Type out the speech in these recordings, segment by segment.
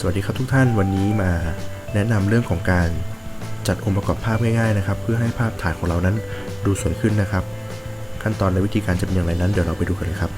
สวัสดีครับทุกท่านวันนี้มาแนะนำเรื่องของการจัดองค์ประกอบภาพง่ายๆนะครับ เพื่อให้ภาพถ่ายของเรานั้นดูสวยขึ้นนะครับ ขั้นตอนและวิธีการจะเป็นอย่างไรนั้นเดี๋ยวเราไปดูกันเลยครับ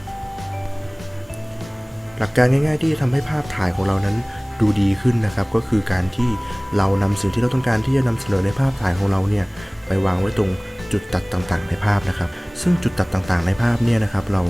หลักการง่าย ๆ ที่จะทำให้ภาพถ่ายของเรานั้นดูดีขึ้นนะครับ ก็คือการที่เรานำสิ่งที่เราต้องการที่จะนำเสนอในภาพถ่ายของเราเนี่ยไปวางไว้ตรงจุดตัดต่างๆ ในภาพนะครับ ซึ่งจุดตัดต่างๆ ในภาพเนี่ยนะครับ เรา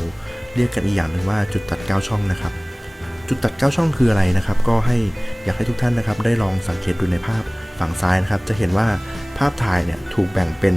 เรียกกันอีกอย่างหนึ่งว่าจุดตัด9ช่องนะครับ จุดตัด 9 ช่องคืออะไรนะครับ ก็ให้อยากให้ทุกท่านนะครับ ได้ลองสังเกตดูในภาพฝั่งซ้ายนะครับ จะเห็นว่าภาพถ่ายเนี่ยถูกแบ่งเป็น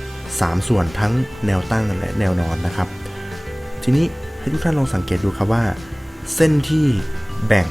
3 ส่วนทั้งแนวตั้งและแนวนอนนะครับ ทีนี้ให้ทุกท่านลองสังเกตดูครับว่า เส้นที่แบ่ง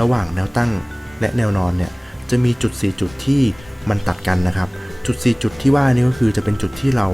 ระหว่างแนวตั้งและแนวนอนเนี่ยจะมีจุด 4 จุดที่มันตัดกันนะครับ จุด 4 จุดที่ว่านี่ก็คือจะเป็นจุดที่เรา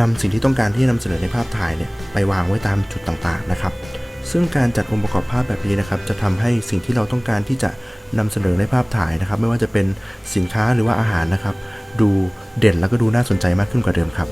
นำสิ่งที่ต้องการที่จะนำเสนอในภาพถ่ายเนี่ยไปวางไว้ตามจุดต่างๆนะครับ ซึ่งการจัดองค์ประกอบภาพแบบนี้นะครับ จะทำให้สิ่งที่เราต้องการที่จะนำเสนอในภาพถ่ายนะครับ ไม่ว่าจะเป็นสินค้าหรือว่าอาหารนะครับ ดูเด่นแล้วก็ดูน่าสนใจมากขึ้นกว่าเดิมครับ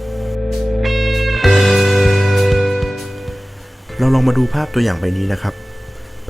เราลองมาดูภาพตัวอย่างใบนี้นะครับ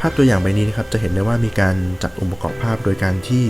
ภาพตัวอย่างใบนี้นะครับ จะเห็นได้ว่ามีการจัดองค์ประกอบภาพโดยการที่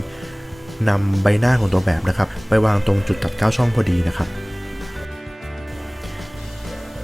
นำใบหน้าของตัวแบบนะครับ ไปวางตรงจุดตัด9ช่องพอดีนะครับ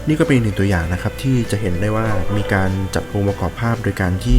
นี่ก็เป็นหนึ่งตัวอย่างนะครับที่จะเห็นได้ว่ามีการจัดองค์ประกอบภาพโดยการที่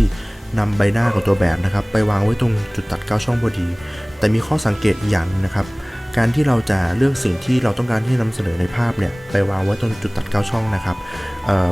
นำใบหน้าของตัวแบบนะครับ ไปวางไว้ตรงจุดตัด9ช่องพอดี แต่มีข้อสังเกตอีกอย่างนะครับ การที่เราจะเลือกสิ่งที่เราต้องการที่จะนำเสนอในภาพเนี่ยไปวางไว้ตรงจุดตัด9ช่องนะครับ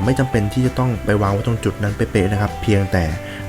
ไม่จำเป็นที่จะต้องไปวางไว้ตรงจุดนั้นเป๊ะๆนะครับ เพียงแต่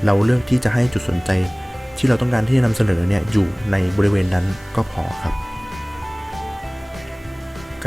เราเลือกที่จะให้จุดสนใจ ที่เราต้องการที่จะนำเสนอเนี่ยอยู่ในบริเวณนั้นก็พอครับ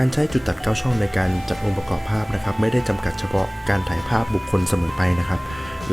การใช้จุดตัด 9 ช่องในการจัดองค์ประกอบภาพนะครับ ไม่ได้จำกัดเฉพาะการถ่ายภาพบุคคลเสมอไปนะครับ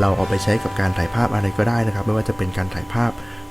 เราเอาไปใช้กับการถ่ายภาพอะไรก็ได้นะครับ ไม่ว่าจะเป็นการถ่ายภาพ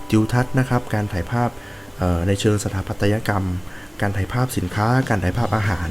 ทิวทัศน์นะครับ การถ่ายภาพในเชิงสถาปัตยกรรม การถ่ายภาพสินค้า การถ่ายภาพอาหาร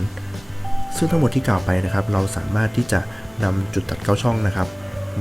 ซึ่งทั้งหมดที่กล่าวไปนะครับ เราสามารถที่จะนำจุดตัด 9 ช่องนะครับ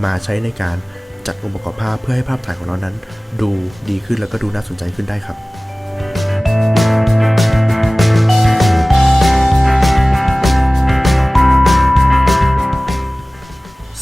มาใช้ในการจัดองค์ประกอบภาพเพื่อให้ภาพถ่ายของเรานั้น ดูดีขึ้นแล้วก็ดูน่าสนใจขึ้นได้ครับ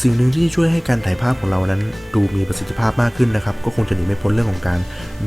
สิ่งหนึ่งที่ช่วยให้การถ่ายภาพของเรานั้น ดูมีประสิทธิภาพมากขึ้นนะครับ ก็คงจะหนีไม่พ้นเรื่องของการ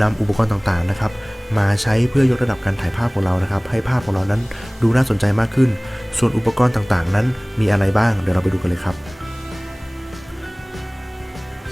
นำอุปกรณ์ต่างๆนะครับ มาใช้เพื่อยกระดับการถ่ายภาพของเรานะครับ ให้ภาพของเรานั้นดูน่าสนใจมากขึ้น ส่วนอุปกรณ์ต่างๆ นั้นมีอะไรบ้าง เดี๋ยวเราไปดูกันเลยครับ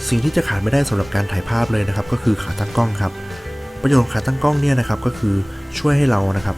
สิ่งที่จะขาดไม่ได้สำหรับการถ่ายภาพเลยนะครับ ก็คือขาตั้งกล้องครับ ประโยชน์ของขาตั้งกล้องเนี่ยนะครับก็คือช่วยให้เรานะครับ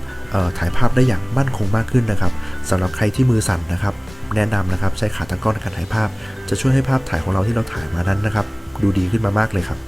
ถ่ายภาพได้อย่างมั่นคงมากขึ้นนะครับสำหรับใครที่มือสั่นนะครับ แนะนำนะครับใช้ขาตั้งกล้องในการถ่ายภาพ จะช่วยให้ภาพถ่ายของเราที่เราถ่ายมานั้นนะครับดูดีขึ้นมามากเลยครับ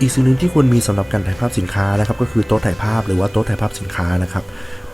อีกสิ่งหนึ่งที่ควรมีสำหรับการถ่ายภาพสินค้านะครับ ก็คือโต๊ะถ่ายภาพหรือว่าโต๊ะถ่ายภาพสินค้านะครับ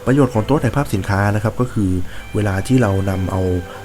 ประโยชน์ของโต๊ะถ่ายภาพสินค้านะครับก็คือเวลาที่เรานำเอา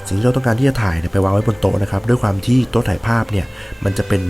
สิ่งที่เราต้องการที่จะถ่ายไปวางไว้บนโต๊ะนะครับด้วยความที่โต๊ะถ่ายภาพเนี่ยมันจะเป็น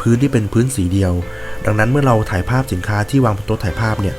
พื้นที่เป็นพื้นสีเดียว ดังนั้นเมื่อเราถ่ายภาพสินค้าที่วางบนโต๊ะถ่ายภาพเนี่ย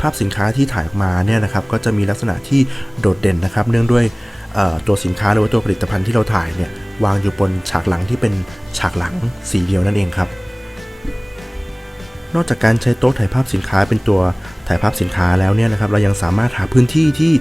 ภาพสินค้าที่ถ่ายออกมาเนี่ยนะครับก็จะมีลักษณะที่โดดเด่นนะครับ เนื่องด้วยตัวสินค้าหรือว่าตัวผลิตภัณฑ์ที่เราถ่ายเนี่ยวางอยู่บนฉากหลังที่เป็นฉากหลังสีเดียวนั่นเองครับนอกจากการใช้โต๊ะถ่ายภาพสินค้าเป็นตัวถ่ายภาพสินค้าแล้วเนี่ยนะครับเรายังสามารถหาพื้นที่ที่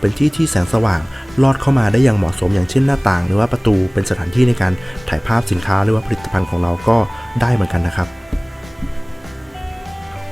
เป็นที่ที่แสงสว่างลอดเข้ามาได้อย่างเหมาะสมอย่างเช่นหน้าต่าง หรือว่าประตูเป็นสถานที่ในการถ่ายภาพสินค้าหรือว่าผลิตภัณฑ์ของเราก็ได้เหมือนกันนะครับ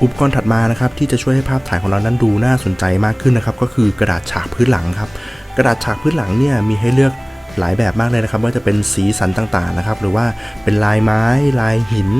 อุปกรณ์ถัดมานะครับที่จะช่วยให้ภาพถ่ายของเรานั้นดูน่าสนใจมากขึ้นนะครับก็คือกระดาษฉากพื้นหลังครับกระดาษฉากพื้นหลังเนี่ยมีให้เลือกหลายแบบมากเลยนะครับว่าจะเป็นสีสันต่างๆนะครับหรือว่าเป็นลายไม้ ลายหิน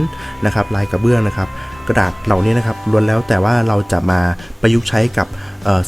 นะครับลายกระเบื้องนะครับ กระดาษเหล่านี้นะครับล้วนแล้วแต่ว่าเราจะมาประยุกต์ใช้กับ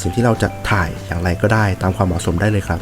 สิ่งที่เราจะถ่ายอย่างไรก็ได้ตามความเหมาะสมได้เลยครับ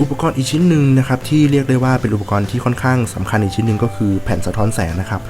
อุปกรณ์อีกชิ้นหนึ่งนะครับที่เรียกได้ว่าเป็นอุปกรณ์ที่ค่อนข้างสำคัญอีกชิ้นหนึ่งก็คือแผ่นสะท้อนแสงนะครับ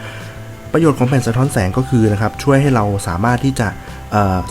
ประโยชน์ของแผ่นสะท้อนแสงก็คือนะครับช่วยให้เราสามารถที่จะ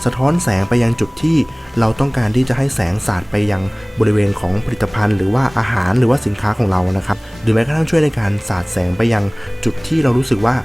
สะท้อนแสงไปยังจุดที่เราต้องการที่จะให้แสงสาดไปยังบริเวณของผลิตภัณฑ์ หรือว่าอาหารหรือว่าสินค้าของเรานะครับ หรือแม้กระทั่งช่วยในการสาดแสงไปยังจุดที่เรารู้สึกว่า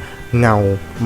เงา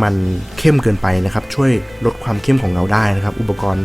มันเข้มเกินไปนะครับ ช่วยลดความเข้มของเงาได้นะครับ อุปกรณ์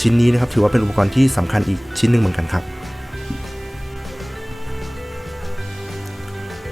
ชิ้นนี้นะครับถือว่าเป็นอุปกรณ์ที่สำคัญอีกชิ้นหนึ่งเหมือนกันครับ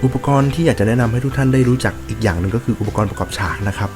อุปกรณ์ที่อยากจะแนะนำให้ทุกท่านได้รู้จักอีกอย่างหนึ่งก็คืออุปกรณ์ประกอบฉากนะครับ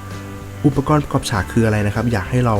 อุปกรณ์ประกอบฉากคืออะไรนะครับ อยากให้เรา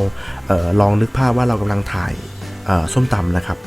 เออลองนึกภาพว่าเรากำลังถ่ายส้มตำนะครับ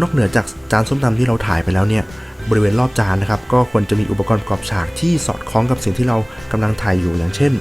นอกเหนือจากจานส้มตำที่เราถ่ายไปแล้วเนี่ยบริเวณรอบจานนะครับ ก็ควรจะมีอุปกรณ์ประกอบฉากที่สอดคล้องกับสิ่งที่เรากำลังถ่ายอยู่อย่างเช่น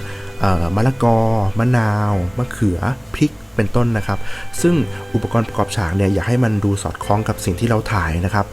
มะละกอ มะนาว มะเขือ พริก เป็นต้นนะครับ ซึ่งอุปกรณ์ประกอบฉากเนี่ยอยากให้มันดูสอดคล้องกับสิ่งที่เราถ่ายนะครับ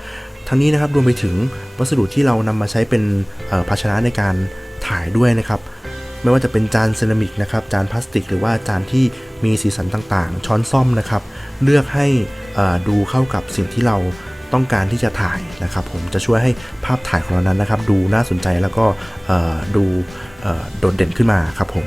ทั้งนี้นะครับรวมไปถึงวัสดุที่เรานำมาใช้เป็นภาชนะในการถ่ายด้วยนะครับไม่ว่าจะเป็นจานเซรามิกนะครับจานพลาสติก หรือว่าจานที่มีสีสันต่างๆ ช้อนซ่อมนะครับ เลือกให้ดูเข้ากับสิ่งที่เราต้องการที่จะถ่ายนะครับ ผมจะช่วยให้ภาพถ่ายของเรานั้นนะครับ ดูน่าสนใจแล้วก็ดูโดดเด่นขึ้นมาครับผม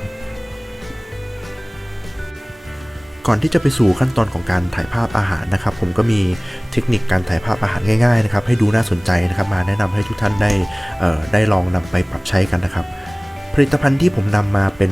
ก่อนที่จะไปสู่ขั้นตอนของการถ่ายภาพอาหารนะครับ ผมก็มีเทคนิคการถ่ายภาพอาหารง่ายๆนะครับให้ดูน่าสนใจนะครับ มาแนะนำให้ทุกท่านได้ได้ลองนำไปปรับใช้กันนะครับ ผลิตภัณฑ์ที่ผมนำมาเป็น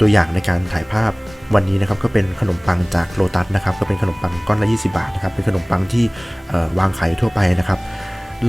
ตัวอย่างในการถ่ายภาพวันนี้นะครับก็เป็นขนมปังจากโลตัสนะครับก็เป็นขนมปังก้อนละ 20 บาทนะครับเป็นขนมปังที่วางขายทั่วไปนะครับ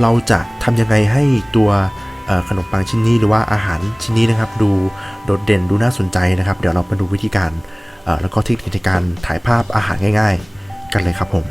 เราจะทำยังไงให้ตัวขนมปังชิ้นนี้หรือว่าอาหารชิ้นนี้นะครับ ดูโดดเด่นดูน่าสนใจนะครับ เดี๋ยวเรามาดูวิธีการ แล้วก็เทคนิคในการถ่ายภาพอาหารง่าย ๆ กันเลยครับผม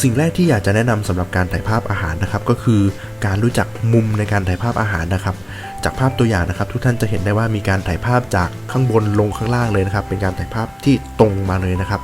สิ่งแรกที่อยากจะแนะนำสำหรับการถ่ายภาพอาหารนะครับก็คือการรู้จักมุมในการถ่ายภาพอาหารนะครับ จากภาพตัวอย่างนะครับ ทุกท่านจะเห็นได้ว่ามีการถ่ายภาพจากข้างบนลงข้างล่างเลยนะครับ เป็นการถ่ายภาพที่ตรงมาเลยนะครับ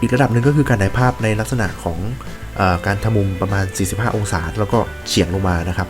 อีกระดับหนึ่งก็คือการถ่ายภาพในลักษณะของอการทำมุมประมาณ 45 องศา แล้วก็เฉียงลงมานะครับ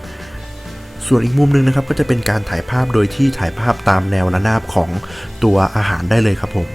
ส่วนอีกมุมหนึ่งนะครับก็จะเป็นการถ่ายภาพโดยที่ถ่ายภาพตามแนวระนาบของตัวอาหารได้เลยครับผม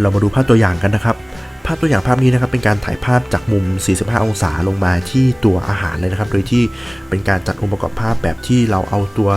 เรามาดูภาพตัวอย่างกันนะครับ ภาพตัวอย่างภาพนี้นะครับเป็นการถ่ายภาพจากมุม 45 องศาลงมาที่ตัวอาหารเลยนะครับ โดยที่เป็นการจัดองค์ประกอบภาพแบบที่เราเอาตัว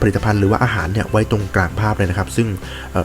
ผลิตภัณฑ์หรือว่าอาหารเนี่ยไว้ตรงกลางภาพเลยนะครับ ซึ่ง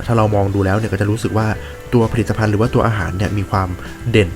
ถ้าเรามองดูแล้วเนี่ยก็จะรู้สึกว่าตัวผลิตภัณฑ์หรือว่าตัวอาหารเนี่ยมีความเด่น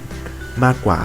มากกว่า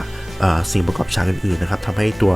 สิ่งประกอบฉากอื่นๆนะครับทำให้ตัว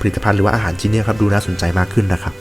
ผลิตภัณฑ์หรือว่าอาหารชิ้นเนี้ครับดูน่าสนใจมากขึ้นนะครับ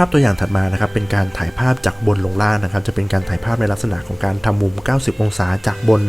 ภาพตัวอย่างถัดมานะครับเป็นการถ่ายภาพจากบนลงล่างนะครับ จะเป็นการถ่ายภาพในลักษณะของการทำมุม 90 องศาจากบน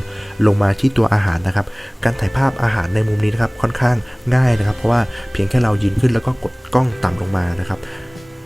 ลงมาที่ตัวอาหารนะครับ การถ่ายภาพอาหารในมุมนี้นะครับค่อนข้างง่ายนะครับ เพราะว่าเพียงแค่เรายืนขึ้นแล้วก็กดกล้องต่ำลงมานะครับ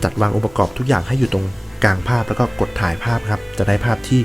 จัดวางองค์ประกอบทุกอย่างให้อยู่ตรง กลางภาพแล้วก็กดถ่ายภาพครับ จะได้ภาพที่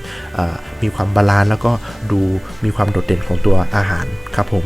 มีความบาลานซ์แล้วก็ดูมีความโดดเด่นของตัวอาหารครับผม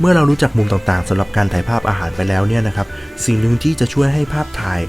เมื่อเรารู้จักมุมต่างๆสำหรับการถ่ายภาพอาหารไปแล้วเนี่ยนะครับสิ่งหนึ่งที่จะช่วยให้ภาพถ่าย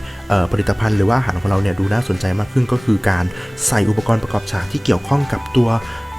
ผลิตภัณฑ์หรือว่าอาหารของเราเนี่ยดูน่าสนใจมากขึ้นก็คือการใส่อุปกรณ์ประกอบฉากที่เกี่ยวข้องกับตัว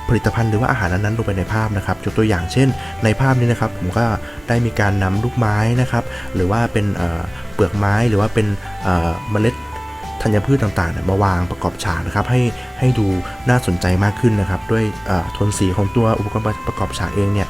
ผลิตภัณฑ์หรือว่าอาหารนั้นๆลงไปในภาพนะครับยกตัวอย่างเช่น ในภาพนี้นะครับผมก็ได้มีการนำลูกไม้นะครับหรือว่าเป็น ลือกไม้หรือว่าเป็นเมล็ดธัญพืชต่างๆมาวางประกอบฉากนะครับให้ให้ดูน่าสนใจมากขึ้นนะครับ ด้วยโทนสีของตัวอุปกรณ์ประกอบฉากเองเนี่ย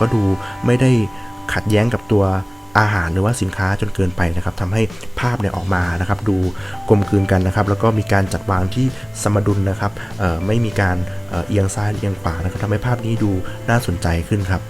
ก็ดูไม่ได้ขัดแย้งกับตัวอาหารหรือว่าสินค้าจนเกินไปนะครับทำให้ภาพเนี่ยออกมานะครับ ดูกลมกลืนกันนะครับ แล้วก็มีการจัดวางที่สมดุลนะครับไม่มีการเอียงซ้ายเอียงขวานะครับทำให้ภาพนี้ดูน่าสนใจขึ้นครับ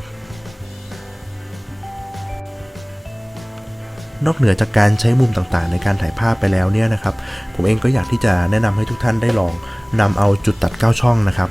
นอกเหนือจากการใช้มุมต่างๆ ในการถ่ายภาพไปแล้วเนี่ยนะครับ ผมเองก็อยากที่จะแนะนำให้ทุกท่านได้ลองนำเอาจุดตัด 9 ช่องนะครับ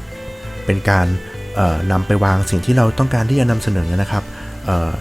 เป็นการเอ่อนำไปวางสิ่งที่เราต้องการที่จะนำเสนอนะครับ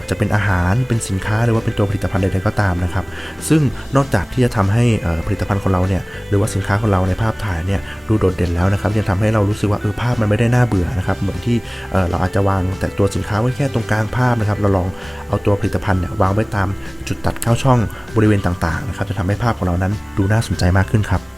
จะเป็นอาหารเป็นสินค้าหรือว่าเป็นตัวผลิตภัณฑ์ใดๆก็ตามนะครับ ซึ่งนอกจากที่จะทำให้ผลิตภัณฑ์ของเราเนี่ยหรือว่าสินค้าของเราในภาพถ่ายเนี่ยดูโดดเด่นแล้วนะครับยังทำให้เรารู้สึกว่าเออภาพมันไม่ได้น่าเบื่อนะครับเหมือนที่เเราอาจจะวางแต่ตัวสินค้าไว้แค่ตรงกลางภาพนะครับเราลองเอาตัวผลิตภัณฑ์เนี่ยวางไว้ตามจุดตัดเข้าช่องบริเวณต่างๆนะครับจะทำให้ภาพของเรานั้นดูน่าสนใจมากขึ้นครับ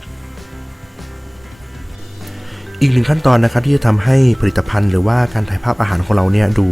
อีกหนึ่งขั้นตอนนะครับที่จะทำให้ผลิตภัณฑ์หรือว่าการถ่ายภาพอาหารของเราเนี่ยดู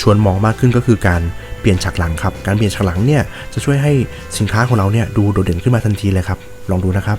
ชวนมองมากขึ้นก็คือการเปลี่ยนฉากหลังครับ การเปลี่ยนฉากหลังเนี่ยจะช่วยให้สินค้าของเราเนี่ยดูโดดเด่นขึ้นมาทันทีเลยครับ ลองดูนะครับ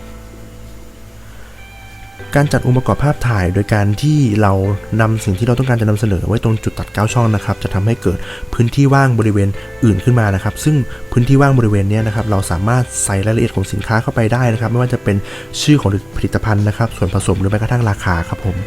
การจัดองค์ประกอบภาพถ่ายโดยการที่เรานำสิ่งที่เราต้องการจะนำเสนอไว้ตรงจุดตัดเก้าช่องนะครับ จะทำให้เกิดพื้นที่ว่างบริเวณอื่นขึ้นมานะครับ ซึ่งพื้นที่ว่างบริเวณนี้นะครับ เราสามารถใส่รายละเอียดของสินค้าเข้าไปได้นะครับ ไม่ว่าจะเป็นชื่อของผลิตภัณฑ์นะครับ ส่วนผสมหรือแม้กระทั่งราคาครับผม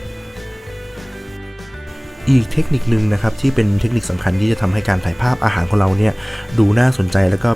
อีกเทคนิคนึงนะครับที่เป็นเทคนิคสำคัญที่จะทำให้การถ่ายภาพอาหารของเราเนี่ยดูน่าสนใจแล้วก็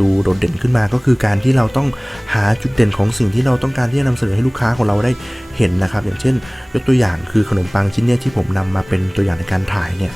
ดูโดดเด่นขึ้นมา ก็คือการที่เราต้องหาจุดเด่นของสิ่งที่เราต้องการที่จะนำเสนอให้ลูกค้าของเราได้เห็นนะครับ อย่างเช่น ยกตัวอย่างคือขนมปังชิ้นเนี้ยที่ผมนำมาเป็นตัวอย่างในการถ่ายเนี่ย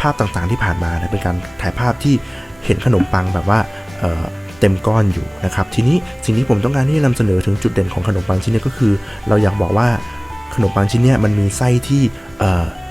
ภาพต่างๆที่ผ่านมาเนี่ยเป็นการถ่ายภาพที่เห็นขนมปังแบบว่าเต็มก้อนอยู่นะครับทีนี้สิ่งที่ผมต้องการที่จะนำเสนอถึงจุดเด่นของขนมปังชิ้นนี้ก็คือ เราอยากบอกว่าขนมปังชิ้นเนี้มันมีไส้ที่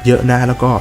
เยอะนะแล้วก็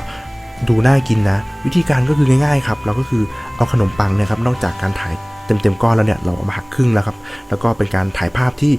ดูน่ากินนะ วิธีการก็คือง่ายๆครับเราก็คือเอาขนมปังเนี่ยครับนอกจากการถ่ายเต็มๆก้อนแล้วเนี่ยเราเอามาหักครึ่งแล้วครับแล้วก็เป็นการถ่ายภาพที่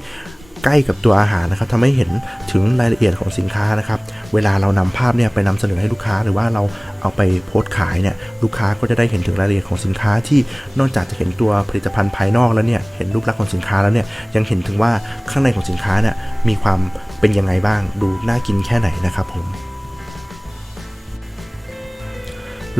ใกล้กับตัวอาหารนะครับทำให้เห็นถึงรายละเอียดของสินค้านะครับ เวลาเรานำภาพเนี่ยไปนำเสนอให้ลูกค้าหรือว่าเราเอาไปโพสต์ขายเนี่ยลูกค้าก็จะได้เห็นถึงรายละเอียดของสินค้าที่นอกจากจะเห็นตัวผลิตภัณฑ์ภายนอกแล้วเนี่ยเห็นรูปลักษณ์ของสินค้าแล้วเนี่ยยังเห็นถึงว่าข้างในของสินค้าเนี่ยมีความเป็นยังไงบ้าง ดูน่ากินแค่ไหนนะครับผม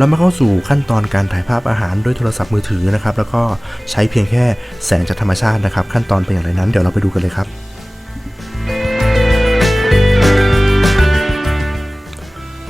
เรามาเข้าสู่ขั้นตอนการถ่ายภาพอาหารด้วยโทรศัพท์มือถือนะครับ แล้วก็ใช้เพียงแค่แสงจากธรรมชาตินะครับ ขั้นตอนเป็นอย่างไรนั้นเดี๋ยวเราไปดูกันเลยครับ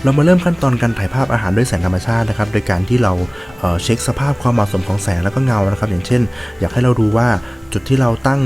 เรามาเริ่มขั้นตอนการถ่ายภาพอาหารด้วยแสงธรรมชาตินะครับ โดยการที่เราเเช็คสภาพความเหมาะสมของแสงแล้วก็เงานะครับ อย่างเช่น อยากให้เราดูว่าจุดที่เราตั้ง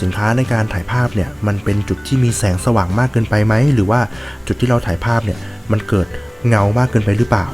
สินค้าในการถ่ายภาพเนี่ยมันเป็นจุดที่มีแสงสว่างมากเกินไปไหม หรือว่าจุดที่เราถ่ายภาพเนี่ยมันเกิดเงามากเกินไปหรือเปล่า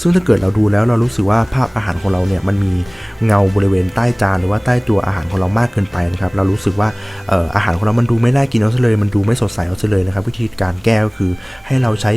ซึ่งถ้าเกิดเราดูแล้วเรารู้สึกว่าภาพอาหารของเราเนี่ยมันมีเงาบริเวณใต้จานหรือว่าใต้ตัวอาหารของเรามากเกินไปนะครับเรารู้สึกว่าอออาหารของเรามันดูไม่น่ากินเอาซะเลย มันดูไม่สดใสเอาซะเลยนะครับ วิธีการแก้ก็คือให้เราใช้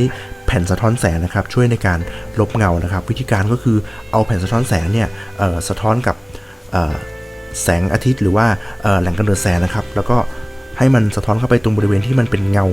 แผ่นสะท้อนแสงนะครับช่วยในการลบเงานะครับ วิธีการก็คือเอาแผ่นสะท้อนแสงเนี่ยสะท้อนกับแสงอาทิตย์หรือว่าแหล่งกำเนิดแสงนะครับ แล้วก็ให้มันสะท้อนเข้าไปตรงบริเวณที่มันเป็นเงา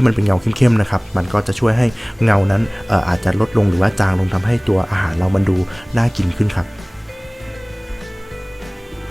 ที่มันเป็นเงาเข้มๆนะครับมันก็จะช่วยให้เงานั้นอออาจจะลดลงหรือว่าจางลงทำให้ตัวอาหารเรามันดูน่ากินขึ้นครับ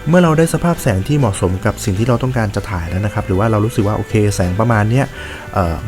เมื่อเราได้สภาพแสงที่เหมาะสมกับสิ่งที่เราต้องการจะถ่ายแล้วนะครับ หรือว่าเรารู้สึกว่าโอเค แสงประมาณเนี้ย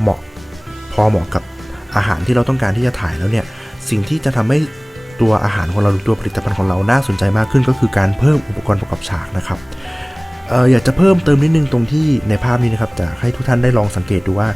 เหมาะพอเหมาะกับอาหารที่เราต้องการที่จะถ่ายแล้วเนี่ยสิ่งที่จะทำให้ตัวอาหารของเราหรือตัวผลิตภัณฑ์ของเราน่าสนใจมากขึ้น ก็คือการเพิ่มอุปกรณ์ประกอบฉากนะครับอออยากจะเพิ่มเติมนิดนึงตรงที่ในภาพนี้นะครับจะให้ทุกท่านได้ลองสังเกตดูว่า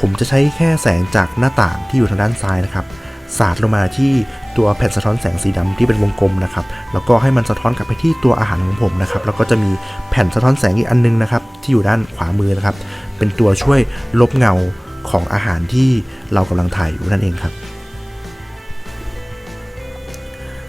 ผมจะใช้แค่แสงจากหน้าต่างที่อยู่ทางด้านซ้ายนะครับสาดลงมาที่ตัวแผ่นสะท้อนแสงสีดำที่เป็นวงกลมนะครับ แล้วก็ให้มันสะท้อนกลับไปที่ตัวอาหารของผมนะครับ แล้วก็จะมีแผ่นสะท้อนแสงอีกอันนึงนะครับ ที่อยู่ด้านขวามือนะครับ เป็นตัวช่วยลบเงาของอาหารที่เรากำลังถ่ายอยู่นั่นเองครับ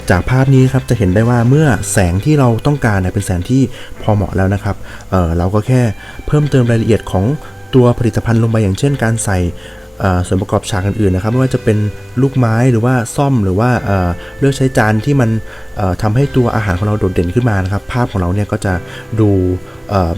จากภาพนี้ครับจะเห็นได้ว่าเมื่อแสงที่เราต้องการเป็นแสงที่พอเหมาะแล้วนะครับเออเราก็แค่เพิ่มเติมรายละเอียดของ ตัวผลิตภัณฑ์ลงไปอย่างเช่น การใส่ส่วนประกอบฉากอื่นๆนะครับไม่ว่าจะเป็นลูกไม้หรือว่าซ่อมหรือว่าเลือกใช้จานที่มันเอ่อทำให้ตัวอาหารของเราโดดเด่นขึ้นมานะครับ ภาพของเราเนี่ยก็จะดู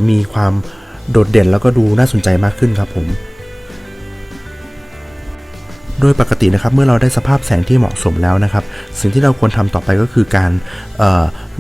มีความโดดเด่นแล้วก็ดูน่าสนใจมากขึ้นครับผมโดยปกตินะครับเมื่อเราได้สภาพแสงที่เหมาะสมแล้วนะครับ สิ่งที่เราควรทำต่อไปก็คือการเ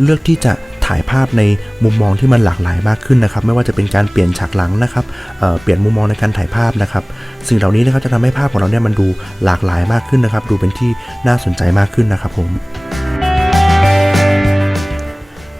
เลือกที่จะ ถ่ายภาพในมุมมองที่มันหลากหลายมากขึ้นนะครับ ไม่ว่าจะเป็นการเปลี่ยนฉากหลังนะครับเเปลี่ยนมุมมองในการถ่ายภาพนะครับ สิ่งเหล่านี้นะครับจะทำให้ภาพของเราเนี่ยมันดูหลากหลายมากขึ้นนะครับ ดูเป็นที่น่าสนใจมากขึ้นนะครับผม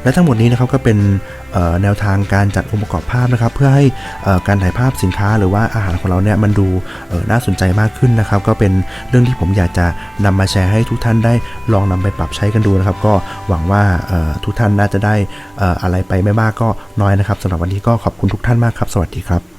และทั้งหมดนี้นะครับก็เป็นแนวทางการจัดองค์ประกอบภาพนะครับ เพื่อให้การถ่ายภาพสินค้าหรือว่าอาหารของเราเนี่ยมันดูน่าสนใจมากขึ้นนะครับ ก็เป็นเรื่องที่ผมอยากจะนำมาแชร์ให้ทุกท่านได้ลองนำไปปรับใช้กันดูนะครับ ก็หวังว่าทุกท่านน่าจะได้อะไรไปไม่มากก็น้อยนะครับสำหรับวันนี้ก็ขอบคุณทุกท่านมากครับ สวัสดีครับ